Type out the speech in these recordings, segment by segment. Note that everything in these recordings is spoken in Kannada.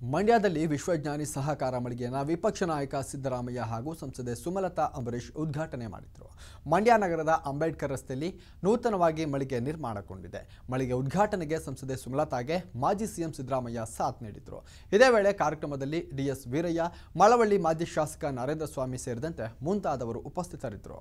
ಮಂಡ್ಯದಲ್ಲಿ ವಿಶ್ವಜ್ಞಾನಿ ಸಹಕಾರ ಮಳಿಗೆಯನ್ನು ವಿಪಕ್ಷ ನಾಯಕ ಸಿದ್ದರಾಮಯ್ಯ ಹಾಗೂ ಸಂಸದೆ ಸುಮಲತಾ ಅಂಬರೀಷ್ ಉದ್ಘಾಟನೆ ಮಾಡಿದರು. ಮಂಡ್ಯ ನಗರದ ಅಂಬೇಡ್ಕರ್ ರಸ್ತೆಯಲ್ಲಿ ನೂತನವಾಗಿ ಮಳಿಗೆ ನಿರ್ಮಾಣಗೊಂಡಿದೆ. ಮಳಿಗೆ ಉದ್ಘಾಟನೆಗೆ ಸಂಸದೆ ಸುಮಲತಾಗೆ ಮಾಜಿ ಸಿಎಂ ಸಿದ್ದರಾಮಯ್ಯ ಸಾಥ್ ನೀಡಿದರು. ಇದೇ ವೇಳೆ ಕಾರ್ಯಕ್ರಮದಲ್ಲಿ ಡಿಎಸ್ ವೀರಯ್ಯ, ಮಳವಳ್ಳಿ ಮಾಜಿ ಶಾಸಕ ನರೇಂದ್ರ ಸ್ವಾಮಿ ಸೇರಿದಂತೆ ಮುಂತಾದವರು ಉಪಸ್ಥಿತರಿದ್ದರು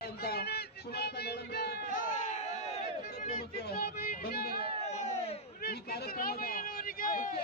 ಅಂತ ಸುಮಲತಾ ಮೇಡಮ್ ಕಾರ್ಯಕ್ರಮಕ್ಕೆ ಬಂದಿದ್ದಾರೆ. ಆಮೇಲೆ ಈ ಕಾರ್ಯಕ್ರಮದ ಮುಖ್ಯ ಅತಿಥಿ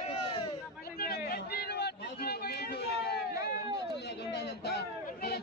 ಮಾಜಿ ಎಮ್ಮೆಲ್ಸಿ ಮಂಡ್ಯ ಜಿಲ್ಲೆಯ ಗಂಡಾದಂತ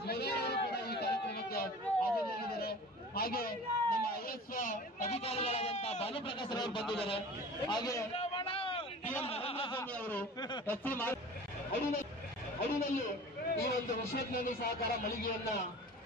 ವೀರಯ್ಯ ಕೂಡ ಈ ಕಾರ್ಯಕ್ರಮಕ್ಕೆ ಹಾಜರಾಗಿದ್ದಾರೆ ಹಾಗೆ ನಮ್ಮ ಐಎಸ್ ಅಧಿಕಾರಿಗಳಾದಂತ ಭಾನುಪ್ರಕಾಶ್ ಅವರು ಬಂದಿದ್ದಾರೆ ಹಾಗೆ ಟಿ ಎಂ ನರೇಂದ್ರ ಅವರು ಎಸ್ ಸಿ ಅಡಿನಲ್ಲಿ ಈ ಒಂದು ವಿಶ್ವಜ್ಞಾನಿ ಸಹಕಾರ ಮಳಿಗೆಯನ್ನ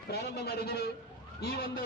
ಪ್ರಾರಂಭ ಮಾಡಿದ್ದೀವಿ ಈ ಒಂದು